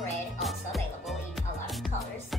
and also available in a lot of colors.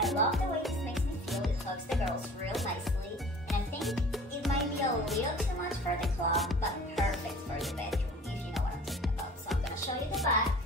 I love the way this makes me feel. It hugs the girls real nicely. And I think it might be a little too much for the club, but perfect for the bedroom, if you know what I'm talking about. So I'm going to show you the back.